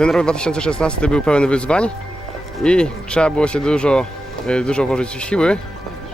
Ten rok 2016 był pełen wyzwań i trzeba było się dużo, y, dużo włożyć siły,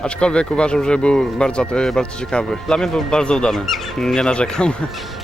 aczkolwiek uważam, że był bardzo, y, bardzo ciekawy. Dla mnie był bardzo udany. Nie narzekam.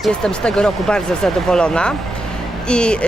Jestem z tego roku bardzo zadowolona i y,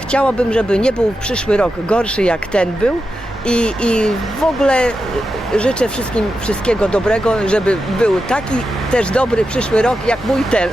chciałabym, żeby nie był przyszły rok gorszy jak ten był. I, I w ogóle życzę wszystkim wszystkiego dobrego, żeby był taki też dobry przyszły rok jak mój ten.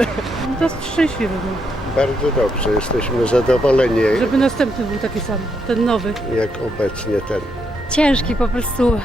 To jest szczęśliwy był. Bardzo dobrze, jesteśmy zadowoleni Żeby następny był taki sam, ten nowy. jak obecnie ten. ciężki po prostu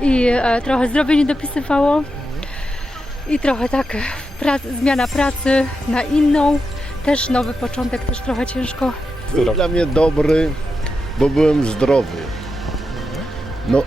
i e, trochę zdrowie nie dopisywało i trochę tak prac, zmiana pracy na inną, też nowy początek, też trochę ciężko. Dla mnie dobry, bo byłem zdrowy. No,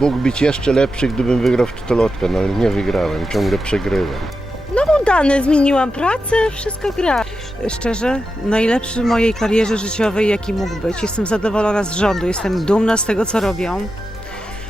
mógł być jeszcze lepszy, gdybym wygrał w tutolotkę, no ale nie wygrałem, ciągle przegrywam. No udany, zmieniłam pracę, wszystko gra. Szczerze, najlepszy w mojej karierze życiowej, jaki mógł być. Jestem zadowolona z rządu, jestem dumna z tego, co robią.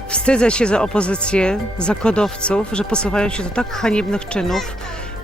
Wstydzę się za opozycję, za kodowców, że posuwają się do tak haniebnych czynów,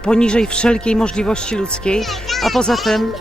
poniżej wszelkiej możliwości ludzkiej. A poza tym,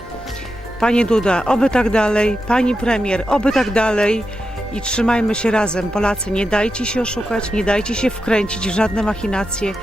Panie Duda, oby tak dalej, Pani Premier, oby tak dalej. I trzymajmy się razem, Polacy, nie dajcie się oszukać, nie dajcie się wkręcić w żadne machinacje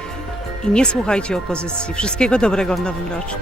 i nie słuchajcie opozycji. Wszystkiego dobrego w nowym roku.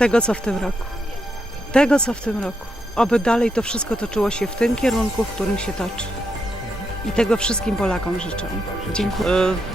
tego, co w tym roku. Tego, co w tym roku. Oby dalej to wszystko toczyło się w tym kierunku, w którym się toczy. I tego wszystkim Polakom życzę. Dziękuję.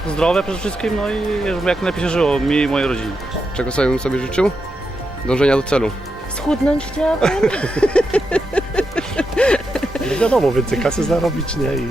E, Zdrowe przede wszystkim, no i jak najlepiej się żyło mi i mojej rodzinie. Czego sobie bym sobie życzył? Dążenia do celu. Schudnąć chciałabym. No wiadomo, więcej kasy zarobić, nie? I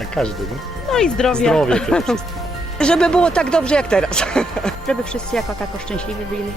jak każdy, no. No i zdrowia. Zdrowie przede wszystkim. Żeby było tak dobrze jak teraz. żeby wszyscy jako tako szczęśliwi byli.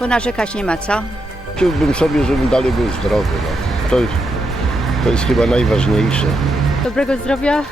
Bo narzekać nie ma co. Chciałbym sobie, żebym dalej był zdrowy. No. To, jest, to jest chyba najważniejsze. Dobrego zdrowia,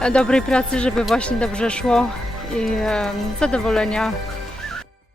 e, dobrej pracy, żeby właśnie dobrze szło i em, zadowolenia